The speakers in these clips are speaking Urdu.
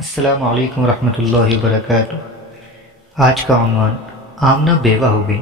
السلام علیکم ورحمۃ اللہ وبرکاتہ۔ آج کا عنوان آمنہ بیوہ ہو گئی۔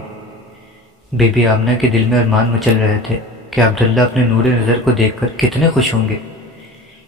بی بی آمنہ کے دل میں ارمان مچل رہے تھے کہ عبداللہ اپنے نور نظر کو دیکھ کر کتنے خوش ہوں گے۔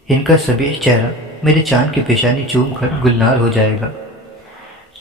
ان کا سبیح چہرہ میرے چاند کی پیشانی چوم کر گلنار ہو جائے گا۔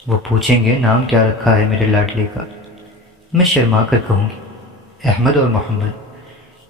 وہ پوچھیں گے، نام کیا رکھا ہے میرے لاڈلے کا؟ میں شرما کر کہوں گی، احمد اور محمد۔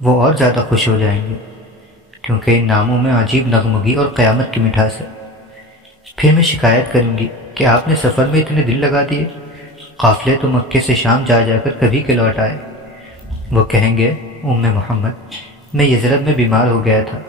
وہ اور زیادہ خوش ہو جائیں گے، کیونکہ ان ناموں میں عجیب نغمگی اور قیامت کی مٹھاس ہے۔ پھر میں شکایت کروں گی کہ آپ نے سفر میں اتنے دل لگا دیے۔ قافلے تو مکے سے شام جا جا کر کبھی کے لوٹ آئے۔ وہ کہیں گے، ام محمد، میں یزرت میں بیمار ہو گیا تھا۔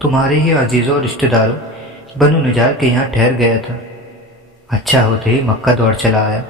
تمہارے ہی عزیزوں اور رشتہ داروں، بنو نجار کے یہاں ٹھہر گیا تھا۔ اچھا ہوتے ہی مکہ دوڑ چلا آیا۔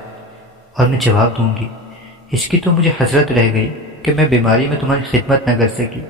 اور میں جواب دوں گی، اس کی تو مجھے حضرت رہ گئی کہ میں بیماری میں تمہاری خدمت نہ کر سکی۔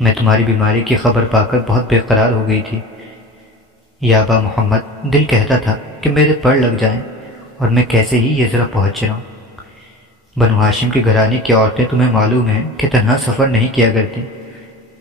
میں تمہاری بیماری کی خبر پا کر بہت بے قرار ہو گئی تھی۔ یابا محمد دل کہتا تھا کہ میرے پڑھ لگ جائیں اور میں کیسے ہی یہ ذرا پہنچ رہا ہوں بنو ہاشم کے گھرانے کی عورتیں تمہیں معلوم ہیں کہ تنہا سفر نہیں کیا کرتی،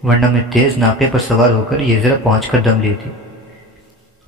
ورنہ میں تیز ناقے پر سوار ہو کر یہ ذرا پہنچ کر دم لیتی۔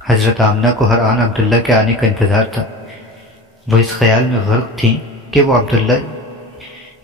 حضرت آمنہ کو ہر آن عبداللہ کے آنے کا انتظار تھا۔ وہ اس خیال میں غرق تھیں کہ وہ عبداللہ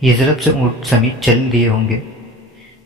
یہ ضرب سے اونٹ سمیت چل دیے ہوں گے۔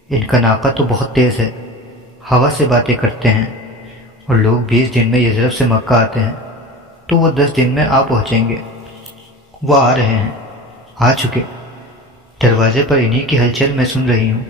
ان کا ناقہ تو بہت تیز ہے، ہوا سے باتیں کرتے ہیں۔ اور لوگ بیس دن میں یزرف سے مکہ آتے ہیں، تو وہ دس دن میں آ پہنچیں گے۔ وہ آ رہے ہیں، آ چکے۔ دروازے پر انہی کی ہلچل میں سن رہی ہوں۔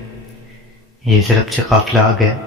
یہ ضرب سے قافلہ آ گیا۔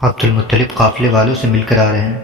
عبد المطلب قافلے والوں سے مل کر آ رہے ہیں۔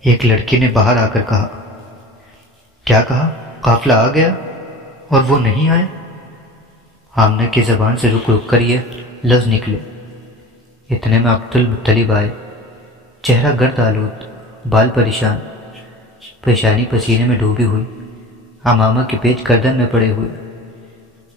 ایک لڑکی نے باہر آ کر کہا، کیا کہا؟ قافلہ آ گیا اور وہ نہیں آئے؟ آمنہ کی زبان سے رک رک کر یہ لفظ نکلے۔ اتنے میں عبد المطلب آئے۔ چہرہ گرد آلود، بال پریشان پریشانی پسینے میں ڈوبی ہوئی امامہ کے پیچ گردن میں پڑے ہوئے۔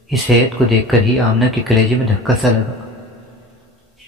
اس حیت کو دیکھ کر ہی آمنہ کے کلیجے میں دھکا سا لگا۔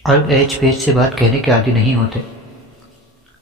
عرب ایچ پیچ سے بات کہنے کے عادی نہیں ہوتے۔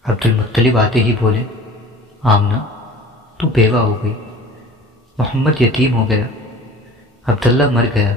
عبد المطلب آتے ہی بولے، آمنہ، تو بیوہ ہو گئی۔ محمد یتیم ہو گیا۔ عبداللہ مر گیا۔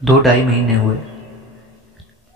دو ڈھائی مہینے ہوئے۔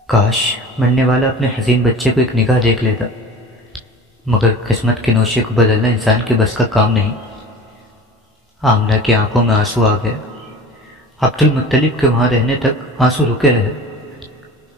کاش مرنے والا اپنے حسین بچے کو ایک نگاہ دیکھ لیتا، مگر قسمت کے نوشے کو بدلنا انسان کے بس کا کام نہیں۔ آمنہ کی آنکھوں میں آنسو آ گیا عبد المطلب کے وہاں رہنے تک آنسو رکے رہے۔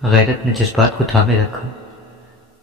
غیرت نے جذبات کو تھامے رکھا۔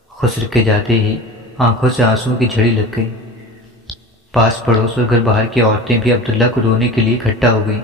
خسر کے جاتے ہی آنکھوں سے آنسو کی جھڑی لگ گئی۔ پاس پڑوس اور گھر باہر کی عورتیں بھی عبداللہ کو رونے کے لیے اکٹھا ہو گئیں۔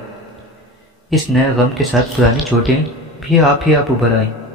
اس نئے غم کے ساتھ پرانی چوٹیں بھی آپ ہی آپ ابھر آئیں۔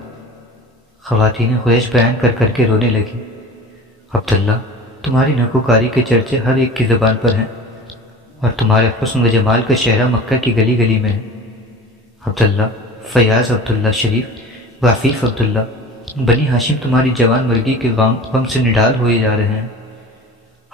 خواتین خویش بیان کر کر کے رونے لگی۔ عبداللہ، تمہاری نکوکاری کے چرچے ہر ایک کی زبان پر ہیں اور تمہارے حسن و جمال کا شہرہ مکہ کی گلی گلی میں ہے۔ عبداللہ، فیاض عبداللہ شریف، وافیف عبداللہ، بنی ہاشم تمہاری جوان مرگی کے غام غم سے نڈال ہوئے جا رہے ہیں۔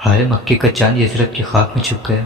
ہارے مکے کا چاند یزرت کی خاک میں چھپ گیا۔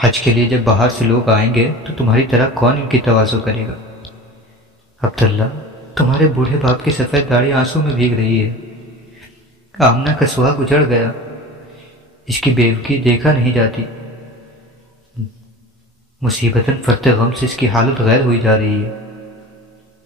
حج کے لیے جب باہر سے لوگ آئیں گے تو تمہاری طرح کون ان کی توازو کرے گا؟ عبداللہ تمہارے بوڑھے باپ کی سفید داڑھی آنسوں میں بھیگ رہی ہے۔ آمنہ کا سہاگ اجڑ گیا۔ اس کی بیوکی دیکھا نہیں جاتی۔ مصیبتاً فرت غم سے اس کی حالت غیر ہوئی جا رہی ہے۔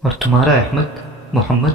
اور تمہارا احمد، محمد؟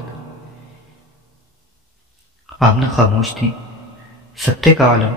آمنہ خاموش تھی۔ ستے کا عالم،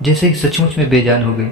جیسے ہی سچ مچ میں بے جان ہو گئی۔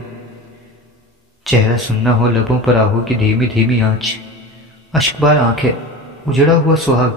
چہرہ سننا ہو، لبوں پر آہو کی دھیمی دھیمی آنچ۔ اشکبار آنکھیں۔ اجڑا ہوا سہاگ۔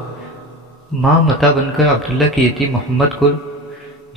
ماں متا بن کر عبداللہ کی یتیم محمد کو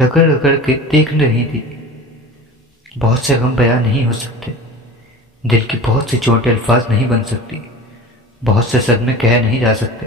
رگڑ رگڑ کے دیکھ رہی تھی۔ بہت سے غم بیان نہیں ہو سکتے۔ دل کی بہت سی چوٹے الفاظ نہیں بن سکتی۔ بہت سے صدمے کہہ نہیں جا سکتے۔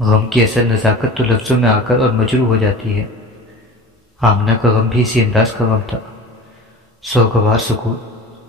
غم کی اثر نزاکت تو لفظوں میں آ کر اور مجرو ہو جاتی ہے۔ آمنہ کا غم بھی اسی انداز کا غم تھا۔ سوگوار سکون،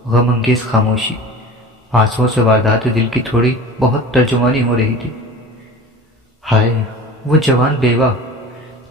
غم انگیز خاموشی آنسو سے واردات دل کی تھوڑی بہت ترجمانی ہو رہی تھی۔ ہائے، وہ جوان بیوہ،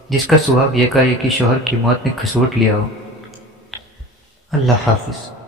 جس کا سہاگ ایک ایک کہ شوہر کی موت نے کھسوٹ لیا ہو۔ اللہ حافظ۔